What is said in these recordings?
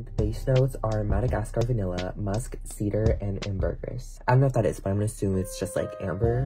And base notes are Madagascar vanilla, musk, cedar, and ambergris. I don't know if that is, but I'm gonna assume it's just like amber.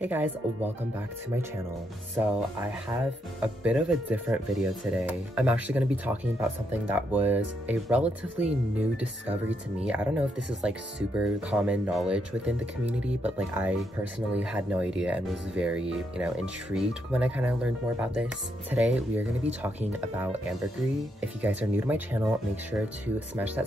Hey guys, welcome back to my channel. So I have a bit of a different video today. I'm actually going to be talking about something that was a relatively new discovery to me. I don't know if this is like super common knowledge within the community, but like I personally had no idea and was very, you know, intrigued when I kind of learned more about this. Today we are going to be talking about ambergris. If you guys are new to my channel, make sure to smash that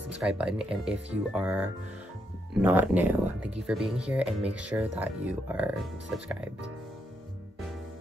subscribe button and if you are not new. Thank you for being here and make sure that you are subscribed.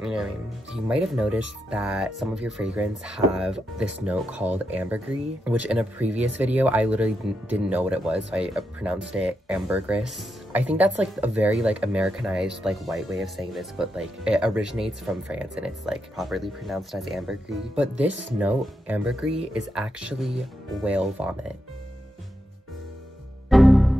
You know what I mean? You might have noticed that some of your fragrance have this note called ambergris, which in a previous video, I literally didn't know what it was, so I uh, pronounced it ambergris. I think that's like a very like Americanized like white way of saying this, but like it originates from France and it's like properly pronounced as ambergris. But this note, ambergris, is actually whale vomit.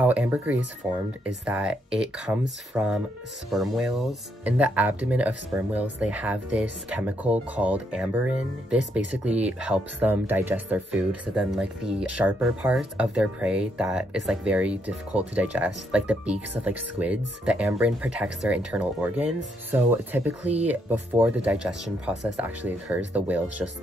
How ambergris formed is that it comes from sperm whales. In the abdomen of sperm whales, they have this chemical called ambrein. This basically helps them digest their food. So then like the sharper parts of their prey that is like very difficult to digest, like the beaks of like squids, the ambrein protects their internal organs. So typically before the digestion process actually occurs, the whales just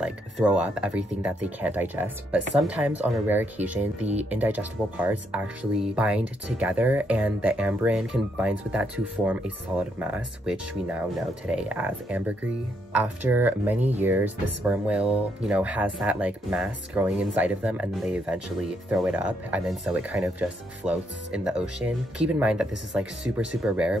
like throw up everything that they can't digest. But sometimes on a rare occasion, the indigestible parts actually bind together and the ambrein combines with that to form a solid mass, which we now know today as ambergris. After many years, the sperm whale, you know, has that like mass growing inside of them and they eventually throw it up. And then so it kind of just floats in the ocean. Keep in mind that this is like super, super rare,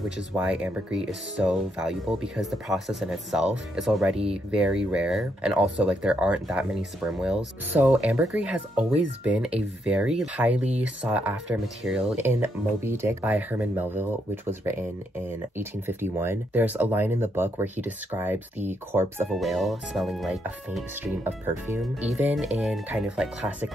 which is why ambergris is so valuable because the process in itself is already very rare. And also like there aren't that many sperm whales. So ambergris has always been a very highly sought after material material in Moby Dick by Herman Melville, which was written in 1851. There's a line in the book where he describes the corpse of a whale smelling like a faint stream of perfume. Even in kind of like classic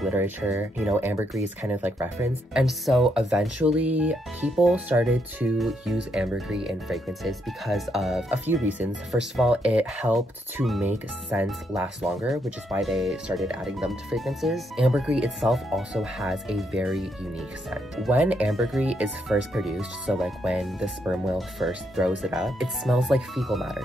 literature, you know, ambergris kind of like referenced. And so eventually people started to use ambergris in fragrances because of a few reasons. First of all, it helped to make scents last longer, which is why they started adding them to fragrances. Ambergris itself also has a very unique scent. When ambergris is first produced, so like when the sperm whale first throws it up, it smells like fecal matter.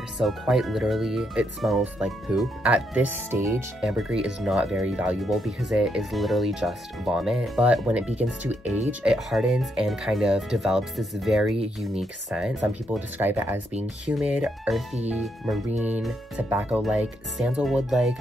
So quite literally, it smells like poop. At this stage, ambergris is not very valuable because it is literally just vomit. But when it begins to age, it hardens and kind of develops this very unique scent. Some people describe it as being humid, earthy, marine, tobacco-like, sandalwood-like,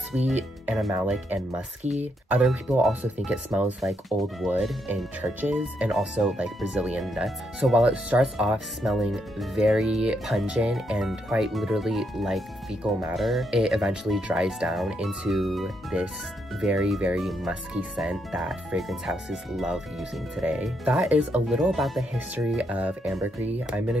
sweet, animalic, and musky. Other people also think it smells like old wood in churches and also like Brazilian nuts. So while it starts off smelling very pungent and quite literally like fecal matter, it eventually dries down into this very, very musky scent that fragrance houses love using today. That is a little about the history of ambergris. I'm going to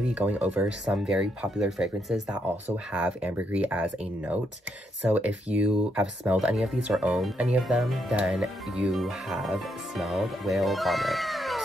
be going over some very popular fragrances that also have ambergris as a note. So if you have smelled any of these or own any of them, then you have smelled whale vomit.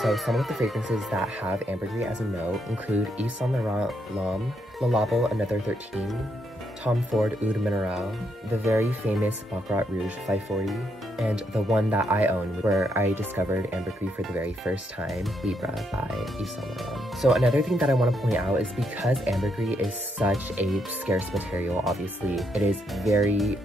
So some of the fragrances that have ambergris as a note include Yves Saint Laurent L'Homme, Le Labo Another 13, Tom Ford Oud Mineral, the very famous Baccarat Rouge 540, and the one that I own where I discovered ambergris for the very first time, Libre by Yves Saint Laurent. So another thing that I want to point out is because ambergris is such a scarce material, obviously, it is very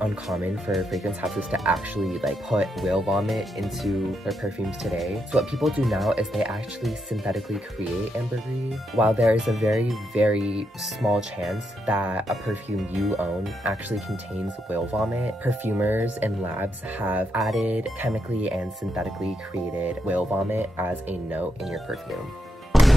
uncommon for fragrance houses to actually like put whale vomit into their perfumes today. So what people do now is they actually synthetically create ambergris. While there is a very, very small chance that a perfume you own actually contains whale vomit, perfumers and labs have added chemically and synthetically created whale vomit as a note in your perfume.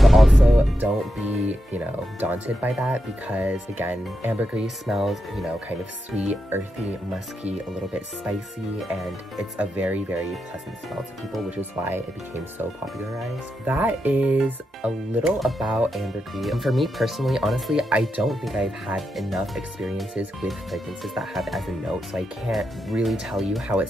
But also don't be, you know, daunted by that because again, ambergris smells, you know, kind of sweet, earthy, musky, a little bit spicy, and it's a very, very pleasant smell to people, which is why it became so popularized. That is a little about ambergris. And for me personally, honestly, I don't think I've had enough experiences with fragrances that have as a note, so I can't really tell you how it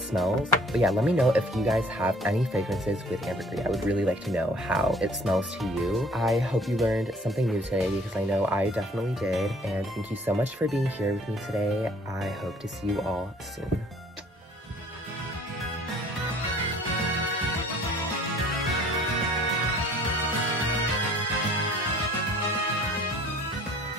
smells. But yeah, let me know if you guys have any fragrances with ambergris. I would really like to know how it smells to you I hope you learned something new today because I know I definitely did. And thank you so much for being here with me today. I hope to see you all soon.